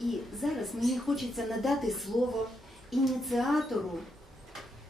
І зараз мені хочеться надати слово ініціатору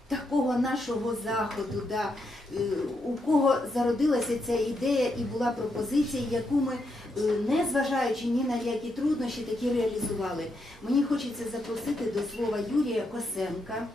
такого нашого заходу, да, е, у кого зародилася ця ідея і була пропозиція, яку ми, е, не зважаючи ні на які труднощі, таки реалізували. Мені хочеться запросити до слова Юрія Косенка,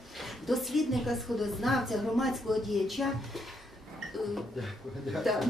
дослідника, сходознавця, громадського діяча. Е, Дякую, дякую. да.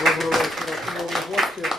Доброго вечора, шановні гості.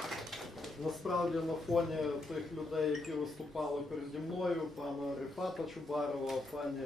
Насправді на фоні тих людей, які виступали переді мною, пана Рифата Чубарова, пані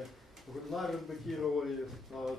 Гульнари Бекірової,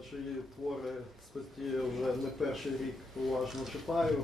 чиї твори статті вже не перший рік уважно читаю.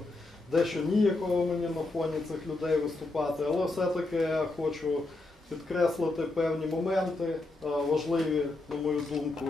Дещо ніякого мені на фоні цих людей виступати, але все-таки я хочу підкреслити певні моменти, важливі, на мою думку,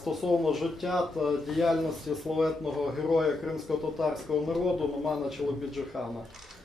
стосовно життя та діяльності славетного героя кримсько-татарського народу Номана Челобіджихана.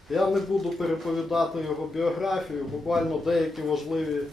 Я не буду переповідати його біографію, буквально деякі важливі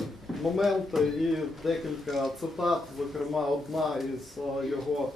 моменти і декілька цитат, зокрема одна із е, його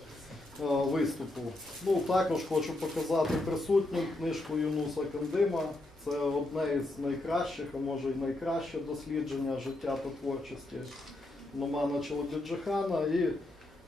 е, виступу. Ну, також хочу показати присутнім книжку Юнуса Кандима. Це одне із найкращих, а може й найкраще дослідження життя та творчості Номана Челобіджихана. І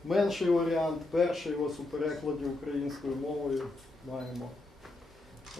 менший варіант, перший ось у перекладі українською мовою маємо.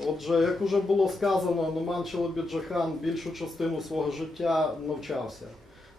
Отже, як вже було сказано, Номан Челобіджихан більшу частину свого життя навчався.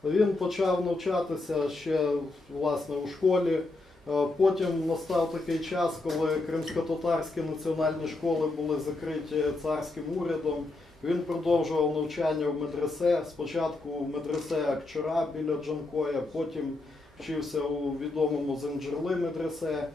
Він почав навчатися ще власне у школі. Е, Потім настав такий час, коли кримсько-татарські національні школи були закриті царським урядом. Він продовжував навчання в медресе. Спочатку в медресе Акчара біля Джанкоя, потім вчився у відомому Зенджерли медресе.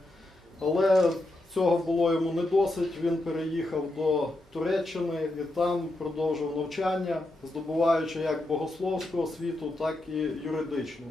Але цього було йому не досить. Він переїхав до Туреччини і там продовжив навчання, здобуваючи як богословську освіту, так і юридичну.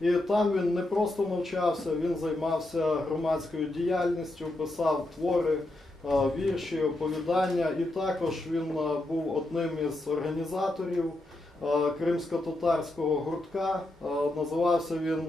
І там він не просто навчався, він займався громадською діяльністю, писав твори, е, вірші, оповідання. І також він е, був одним із організаторів е, кримсько-татарського гуртка. Називався він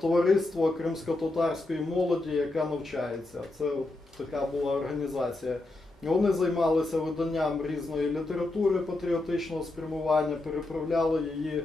Товариство кримсько-татарської молоді, яка навчається. Це така була організація. Вони займалися виданням різної літератури патріотичного спрямування, переправляли її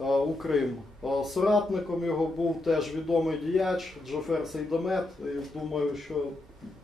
е, у Крим. Е, Соратником його був теж відомий діяч Джофер Сейдамет. Думаю, що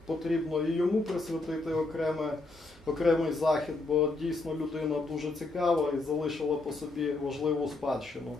потрібно і йому присвятити окреме, окремий захід, бо дійсно людина дуже цікава і залишила по собі важливу спадщину.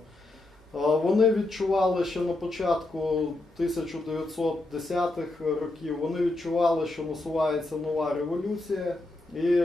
Вони відчували ще на початку 1910-х років, вони відчували, що насувається нова революція, і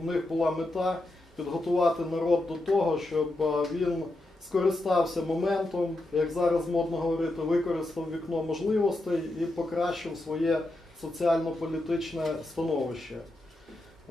у них була мета підготувати народ до того, щоб він скористався моментом, як зараз модно говорити, використав вікно можливостей і покращив своє соціально-політичне становище.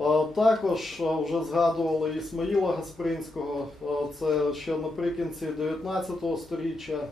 Е, Також е, вже згадували Ісмаїла Гаспринського, е, це ще наприкінці 19 століття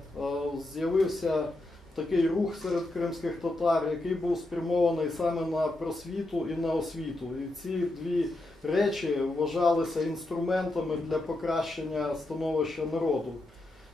з'явився такий рух серед кримських татар, який був спрямований саме на просвіту і на освіту. І ці дві речі вважалися інструментами для покращення становища народу.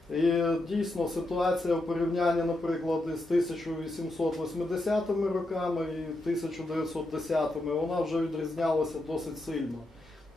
І дійсно ситуація в порівнянні, наприклад, із 1880 роками і 1910-ми, вона вже відрізнялася досить сильно.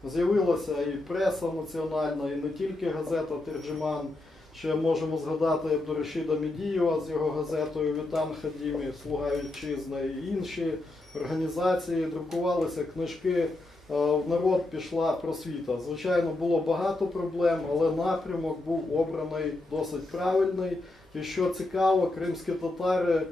З'явилася і преса національна, і не тільки газета Терджиман. Ще можемо згадати Абдурашіда Медієва з його газетою Вітам Хадімі, Слуга Вітчизни і інші організації. Друкувалися книжки. Е, В народ пішла просвіта. Звичайно, було багато проблем, але напрямок був обраний досить правильний. І що цікаво, кримські татари е,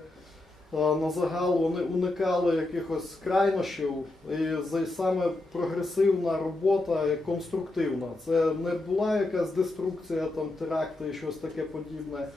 на загал вони уникали якихось крайнощів, і саме прогресивна робота і конструктивна. Це не була якась деструкція, там теракти і щось таке подібне.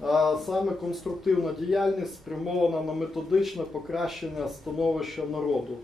А саме конструктивна діяльність спрямована на методичне покращення становища народу.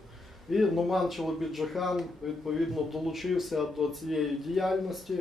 І Номан Челобіджихан відповідно долучився до цієї діяльності.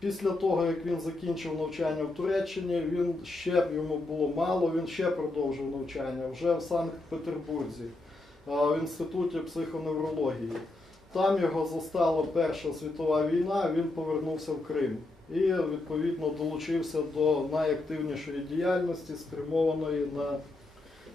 Після того, як він закінчив навчання в Туреччині, він ще йому було мало, він ще продовжив навчання вже в Санкт-Петербурзі в інституті психоневрології. Там його застала Перша світова війна, він повернувся в Крим і відповідно долучився до найактивнішої діяльності, спрямованої на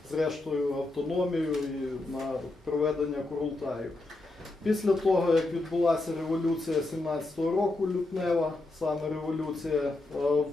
зрештою автономію і на проведення курултаю. Після того, як відбулася революція 17-го року лютнева, саме революція, е,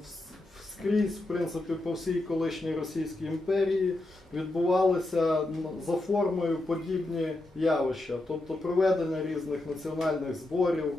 скрізь, в принципі, по всій колишній Російській імперії відбувалися за формою подібні явища, тобто проведення різних національних зборів, е,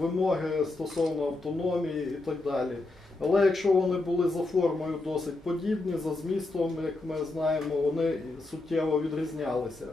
вимоги стосовно автономії і так далі. Але якщо вони були за формою досить подібні, за змістом, як ми знаємо, вони суттєво відрізнялися.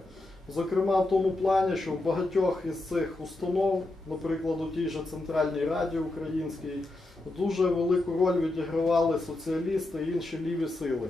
Зокрема, в тому плані, що в багатьох із цих установ, наприклад, у тій же Центральній Раді Українській, дуже велику роль відігравали соціалісти і інші ліві сили.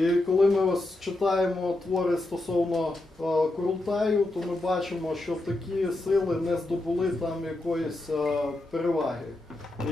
І коли ми ось читаємо твори стосовно е, Курултаю, то ми бачимо, що такі сили не здобули там якоїсь е, переваги.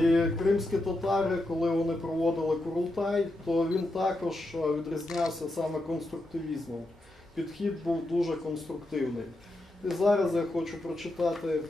І кримські татари, коли вони проводили Курултай, то він також е, відрізнявся саме конструктивізмом. Підхід був дуже конструктивний. І зараз я хочу прочитати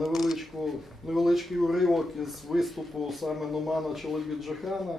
невеличку, невеличкий уривок із виступу саме Номана Чоловіджихана,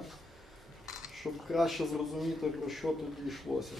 щоб краще зрозуміти, про що тоді йшлося.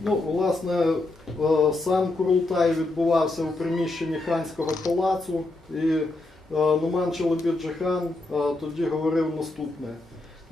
Ну, власне, е, сам Курултай відбувався у приміщенні ханського палацу, і е, Нуман Чолобіджихан е, тоді говорив наступне.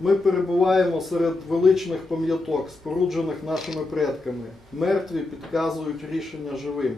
Ми перебуваємо серед величних пам'яток, споруджених нашими предками. Мертві підказують рішення живим.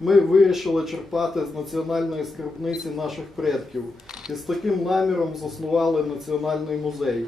Ми вирішили черпати з національної скарбниці наших предків і з таким наміром заснували національний музей.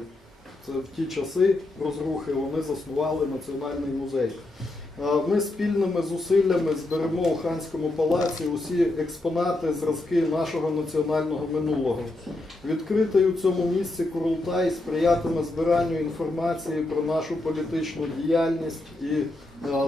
Це в ті часи розрухи вони заснували національний музей. Ми спільними зусиллями зберемо у ханському палаці усі експонати, зразки нашого національного минулого. Відкритий у цьому місці Курултай сприятиме збиранню інформації про нашу політичну діяльність і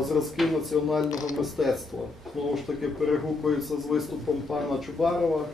зразки національного мистецтва. Знову ж таки перегукується з виступом пана Чубарова,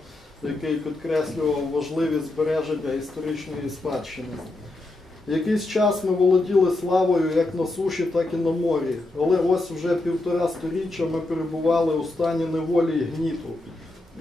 який підкреслював важливість збереження історичної спадщини. Якийсь час ми володіли славою як на суші, так і на морі. Але ось вже півтора сторіччя ми перебували у стані неволі і гніту.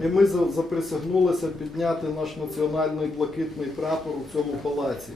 І ми заприсягнулися підняти наш національний блакитний прапор у цьому палаці.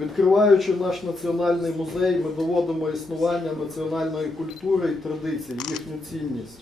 Відкриваючи наш національний музей, ми доводимо існування національної культури і традицій, їхню цінність.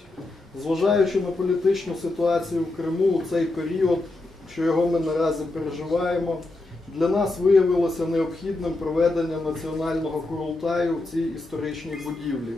Зважаючи на політичну ситуацію в Криму у цей період, що його ми наразі переживаємо, для нас виявилося необхідним проведення національного курултаю в цій історичній будівлі.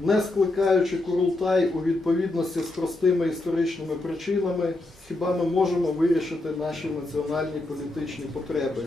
Не скликаючи курултай у відповідності з простими історичними причинами, хіба ми можемо вирішити наші національні політичні потреби.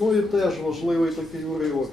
Ну і теж важливий такий уривок.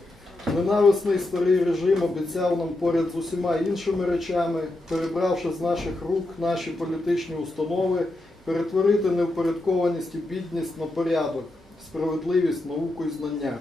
Ненависний старий режим обіцяв нам поряд з усіма іншими речами, перебравши з наших рук наші політичні установи, перетворити невпорядкованість і бідність на порядок, справедливість, науку і знання.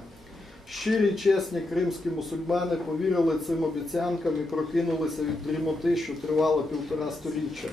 Щирі чесні кримські мусульмани повірили цим обіцянкам і прокинулися від дрімоти, що тривала півтора сторіччя.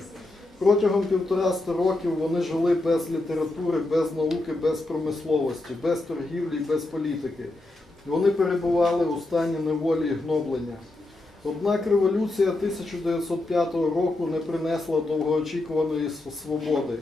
Протягом півтораста років вони жили без літератури, без науки, без промисловості, без торгівлі, без політики. Вони перебували у стані неволі і гноблення. Однак революція 1905 року не принесла довгоочікуваної свободи.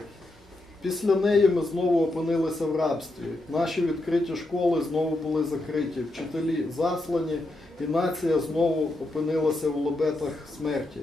Після неї ми знову опинилися в рабстві. Наші відкриті школи знову були закриті, вчителі заслані, і нація знову опинилася в лобетах смерті.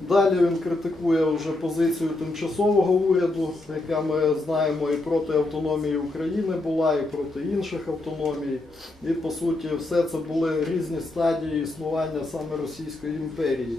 Далі він критикує вже позицію тимчасового уряду, яка ми знаємо і проти автономії України була, і проти інших автономій. І по суті, все це були різні стадії існування саме Російської імперії.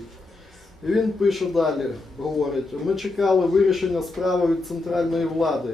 Він пише далі, говорить: ми чекали вирішення справи від центральної влади.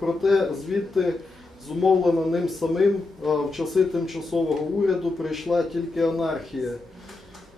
Проте звідти зумовлено ним самим е, в часи тимчасового уряду прийшла тільки анархія.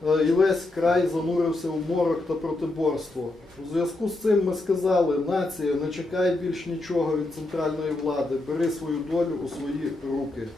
Е, І весь край занурився в морок та протиборство. У зв'язку з цим ми сказали, нація, не чекай більш нічого від центральної влади, бери свою долю у свої руки.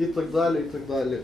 І так далі, і так далі.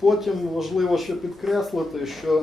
Потім важливо ще підкреслити, що е,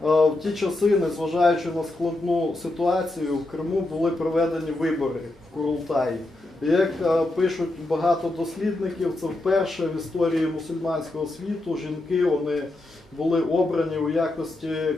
в ті часи, незважаючи на складну ситуацію, в Криму були проведені вибори в Курултаї. Як е, пишуть багато дослідників, це вперше в історії мусульманського світу жінки вони були обрані у якості е,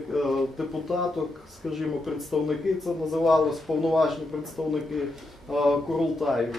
депутаток, скажімо, представники, це називалось повноважні представники е, Курултаю.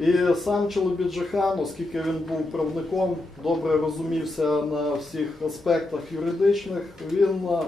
І сам Чолобіджихан, оскільки він був правником, добре розумівся на всіх аспектах юридичних, він е,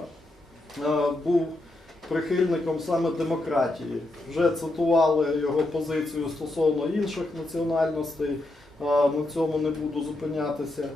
е, був прихильником саме демократії. Вже цитували його позицію стосовно інших національностей, е, на цьому не буду зупинятися.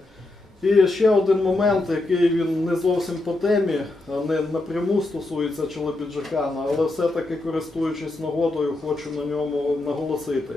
І ще один момент, який він не зовсім по темі, не напряму стосується Чолобіджихана, але все-таки користуючись нагодою, хочу на ньому наголосити.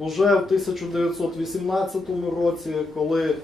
Уже в 1918 році, коли е,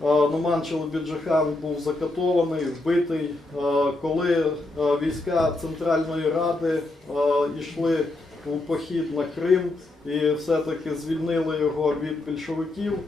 Номан Челобіджихан був закатований, вбитий, е, коли е, війська Центральної Ради йшли у похід на Крим і все-таки звільнили його від більшовиків,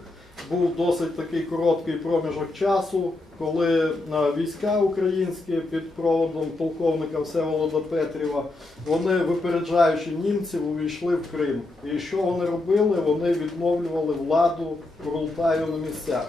був досить такий короткий проміжок часу, коли е, війська українські під проводом полковника Всеволода Петріва, вони, випереджаючи німців, увійшли в Крим. І що вони робили? Вони відновлювали владу Курултаю на місцях.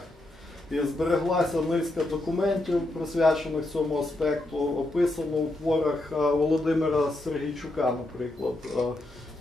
І збереглася низка документів, присвячених цьому аспекту, описано у творах е, Володимира Сергійчука, наприклад. Е,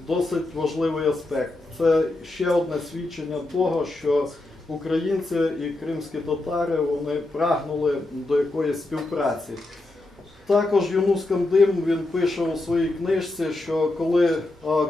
Досить важливий аспект. Це ще одне свідчення того, що українці і кримські татари вони прагнули до якоїсь співпраці. Також Юнус Кандим він пише у своїй книжці, що коли е,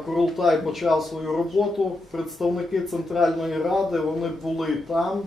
Курултай почав свою роботу, представники Центральної Ради вони були там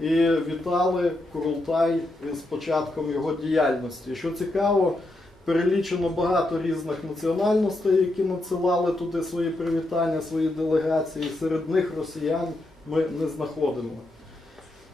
і вітали Курултай із початком його діяльності. Що цікаво, перелічено багато різних національностей, які надсилали туди свої привітання, свої делегації. Серед них росіян ми не знаходимо.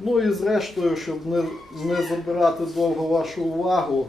Ну і зрештою, щоб не, не забирати довго вашу увагу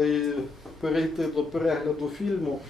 е, і перейти до перегляду фільму,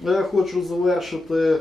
я хочу завершити е,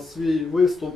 свій виступ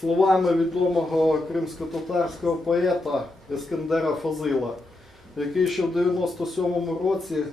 словами відомого кримсько-татарського поета Ескендера Фазила, який ще в 97-му році е,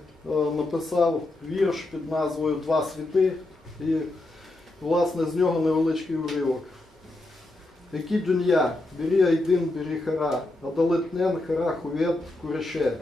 написав вірш під назвою Два світи, і власне з нього невеличкий уривок. Які дунья, бери айдин, бери хара, адалетнен хара хувет куреше.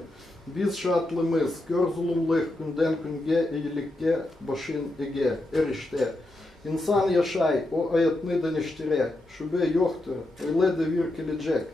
Zulümlük günden günge iyilikte başın ege, erişte. İnsan yaşay, o ayetni deniştire, şübe yoktur, öyle de vir gelecek.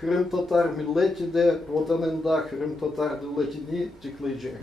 Kırım Tatar milleti de vatanında Kırım Tatar devletini tıklayacak.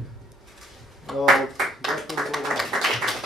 Aa, Дякую за увагу.